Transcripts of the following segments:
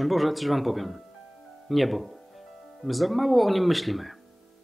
Boże, coś wam powiem. Niebo. My za mało o nim myślimy.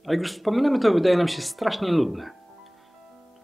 A jak już wspominamy, to wydaje nam się strasznie nudne.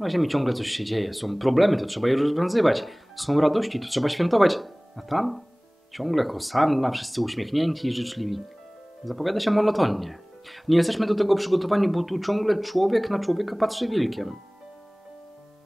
Na ziemi ciągle coś się dzieje. Są problemy, to trzeba je rozwiązywać. Są radości, to trzeba świętować. A tam ciągle hosanna, wszyscy uśmiechnięci i życzliwi. Zapowiada się monotonnie. Nie jesteśmy do tego przygotowani, bo tu ciągle człowiek na człowieka patrzy wilkiem.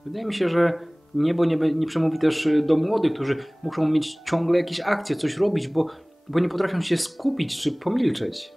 Wydaje mi się, że niebo nie, nie przemówi też y, do młodych, którzy muszą mieć ciągle jakieś akcje, coś robić, bo, bo nie potrafią się skupić czy pomilczeć.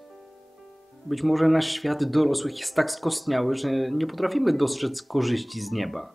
Być może nasz świat dorosłych jest tak skostniały, że nie potrafimy dostrzec korzyści z nieba.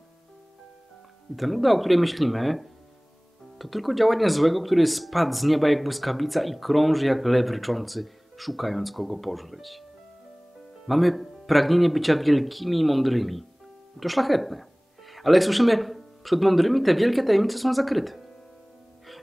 I ta nuda, o której myślimy, to tylko działanie złego, który spadł z nieba jak błyskawica i krąży jak lew ryczący, szukając kogo pożreć. Mamy pragnienie bycia wielkimi i mądrymi. To szlachetne. Ale jak słyszymy, przed mądrymi te wielkie tajemnice są zakryte.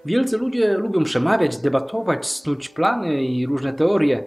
Wielcy ludzie lubią przemawiać, debatować, snuć plany i różne teorie.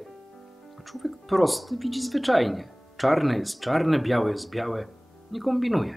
A człowiek prosty widzi zwyczajnie. Czarne jest czarne, białe jest białe. Nie kombinuje.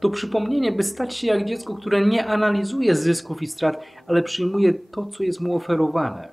To przypomnienie, by stać się jak dziecko, które nie analizuje zysków i strat, ale przyjmuje to, co jest mu oferowane.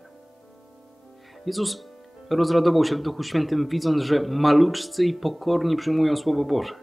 Jezus rozradował się w Duchu Świętym, widząc, że maluczcy i pokorni przyjmują Słowo Boże.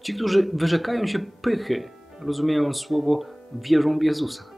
Ci, którzy wyrzekają się pychy, rozumieją Słowo, wierzą w Jezusa.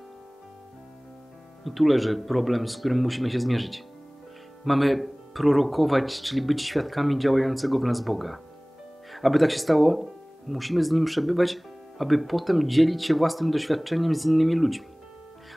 I tu leży problem, z którym musimy się zmierzyć. Mamy prorokować, czyli być świadkami działającego w nas Boga. Aby tak się stało, musimy z Nim przebywać, aby potem dzielić się własnym doświadczeniem z innymi ludźmi.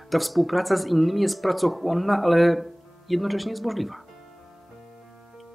Ta współpraca z innymi jest pracochłonna, ale jednocześnie jest możliwa.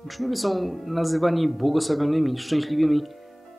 Uczniowie są nazywani błogosławionymi, szczęśliwymi,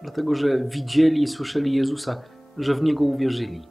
dlatego że widzieli i słyszeli Jezusa, że w Niego uwierzyli.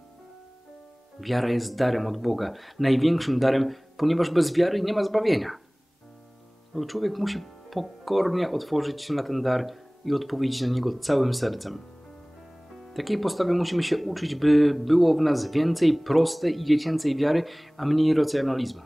Wiara jest darem od Boga, największym darem, ponieważ bez wiary nie ma zbawienia. Ale człowiek musi pokornie otworzyć się na ten dar i odpowiedzieć na niego całym sercem. Takiej postawy musimy się uczyć, by było w nas więcej prostej i dziecięcej wiary, a mniej racjonalizmu.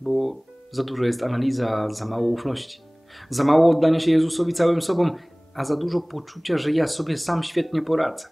Bo za dużo jest analiza, za mało ufności, za mało oddania się Jezusowi całym sobą, a za dużo poczucia, że ja sobie sam świetnie poradzę.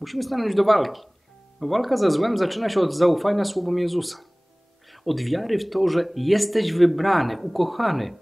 Musimy stanąć do walki. Walka ze złem zaczyna się od zaufania słowom Jezusa. Od wiary w to, że jesteś wybrany, ukochany,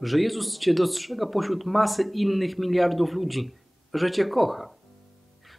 że Jezus Cię dostrzega pośród masy innych miliardów ludzi, że Cię kocha.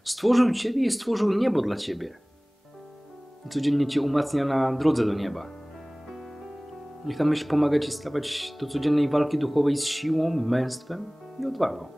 Stworzył Ciebie i stworzył niebo dla Ciebie. Codziennie Cię umacnia na drodze do nieba. Niech ta myśl pomaga Ci stawać do codziennej walki duchowej z siłą, męstwem i odwagą.